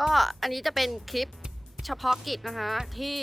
ก็อันนี้จะเป็นคลิปเฉพาะกิจนะคะ ที่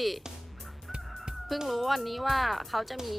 เพิ่งรู้วันนี้ว่าเขาจะมี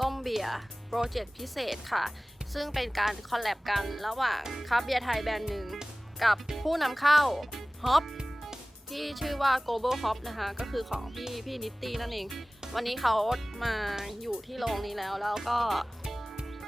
ต้มเบียร์โปรเจกต์พิเศษค่ะ ซึ่งเป็นการคอลแลบกันระหว่างคราฟเบียร์ไทยแบรนด์หนึ่งกับผู้นำเข้าฮอปที่ชื่อว่า global hop นะคะ ก็คือของพี่พี่นิตตี้นั่นเอง วันนี้เขามาอยู่ที่โรงนี้แล้วแล้วก็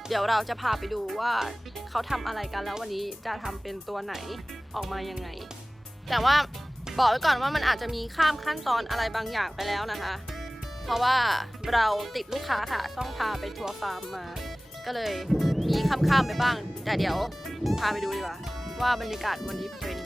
เดี๋ยวเราจะพาไปดูว่าเขาทำอะไรกันแล้ววันนี้จะทำเป็นตัวไหนออกมายังไง แต่ว่าบอกไว้ก่อนว่ามันอาจจะมีข้ามขั้นตอนอะไรบางอย่างไปแล้วนะคะ เพราะว่าเราติดลูกค้าค่ะ ต้องพาไปทัวร์ฟาร์มมา ก็เลยมีข้ามๆไปบ้าง แต่เดี๋ยวพาไปดูดีกว่า ว่าบรรยากาศวันนี้เป็น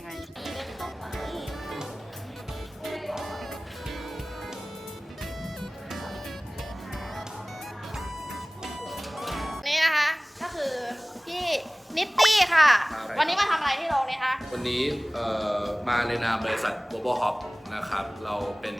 นิตตี้ค่ะ ครับ วันนี้มาทำอะไรที่โรงนี้คะ วันนี้เอ่อมาในนามบริษัท Global Hop นะครับ เราเป็น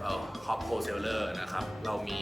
เอ่อ Hop Wholesaler นะครับ เรามี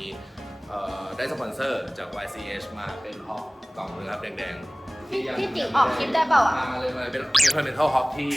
เอ่อได้สปอนเซอร์จาก YCH มาเป็น Hop กล่องนะครับแดงๆพี่พี่จิ๋งออกคลิปได้เปล่าอะมาเลยมาเลยเป็น Incremental Hop ที่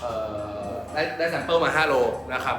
เอ่อได้ได้แซมเปิลมา 5 โลนะครับ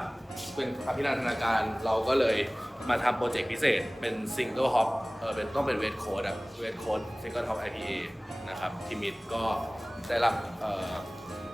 เป็นอภินันทนาการเราก็เลยมาทำโปรเจกต์พิเศษเป็น Single Hop เออเป็นต้องเป็นเวทโค้ดอะเวทโค้ด Single Hop IPA นะครับทีมิดก็ได้รับเอ่อ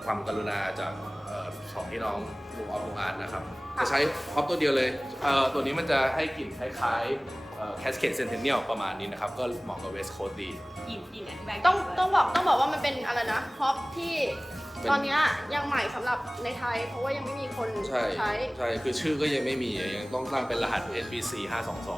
ความกรุณาจากเอ่อสองพี่น้องลุงออฟลุงอาร์ตนะครับ จะใช้ฮอปตัวเดียวเลยเอ่อตัวนี้มันจะให้กลิ่นคล้ายๆแคสเคดเซนเทเนียลประมาณนี้นะครับ ก็เหมาะกับเวสโค s ดีกินกินแอนแบงต้องต้องบอกต้องบอกว่ามันเป็นอะไรนะฮอปที่เป็น ตอนเนี้ยยังใหม่สำหรับในไทย เพราะว่ายังไม่มีคนใช่ใช้ ใช่คือชื่อก็ยังไม่มียังต้องตั้งเป็นรหัส SBC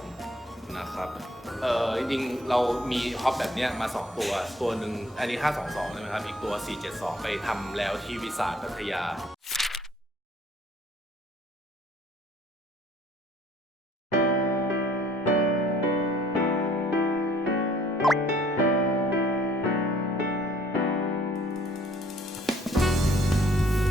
522นะครับเอ่อจริงๆเรามีฮอปแบบเนี้ยมา 2 ตัวตัวหนึ่งอันนี้ 522ใช่ไหมครับอีกตัว 472 ไปทำแล้วที่วิสาทพัทยา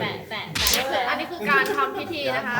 แต่งแต่งแต่แต่แต่นี่คืออันนี้คือการทำพิธีนะคะ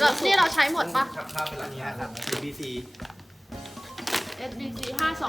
เราที่เราใช้หมดปะชักภาพเป็นหลักนี่ฐานครับ BBC SBC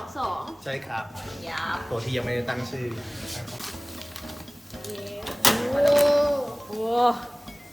522 ใช่ครับ ยับตัวที่ยังไม่ได้ตั้งชื่อโอ้โห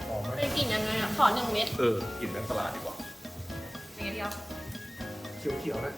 หอมเป็นกลิ่นยังไงอะ ขอหนึ่งเม็ด เออกินแบงตลาดดีกว่าเป็นไงพี่อ๊อฟเขียวๆนะ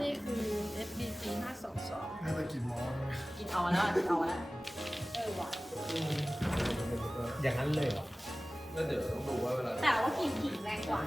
นี่คือ SBC 522น่าจะกี่โมงกินเอามาแล้วกินเอามาแล้วเออว่ะอย่างนั้นเลยเหรอแล้วเดี๋ยวต้องดูว่าเวลาแต่ว่ากินขิงแรงกว่า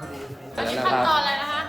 พอดีอันนี้ขั้นตอนอะไรนะคะ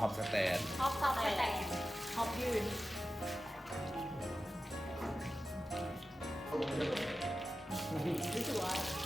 ฮอปสแตนฮอปซับแต่ฮอปยืน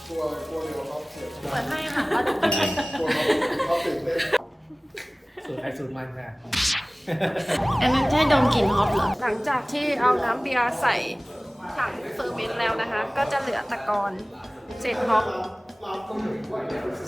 กลัวกลัวเดี๋ยวเขาเสียเปิดให้ค่ะว่ากลัวเขาเขาตื่นเต้น สูตรใครสูตรมันค่ะอันนั้นใช่ดมกลิ่นฮอปเหรอ หลังจากที่เอาน้ำเบียร์ใส่ถังเฟอร์เมนต์แล้วนะคะ ก็จะเหลือตะกอนเศษฮอป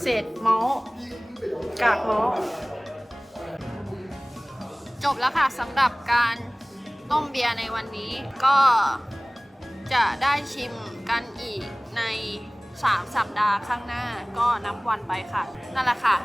เศษมอลต์กากมอลต์จบแล้วค่ะสำหรับการต้มเบียร์ในวันนี้ก็จะได้ชิมกันอีกใน 3 สัปดาห์ข้างหน้าก็นับวันไปค่ะ นั่นแหละค่ะ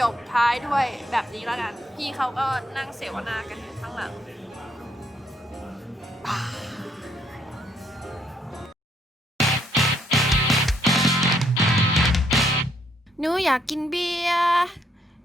จบท้ายด้วยแบบนี้แล้วกัน พี่เขาก็นั่งเสวนากันอยู่ข้างหลัง หนูอยากกินเบียร์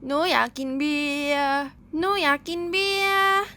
หนูอยากกินเบียร์ หนูอยากกินเบียร์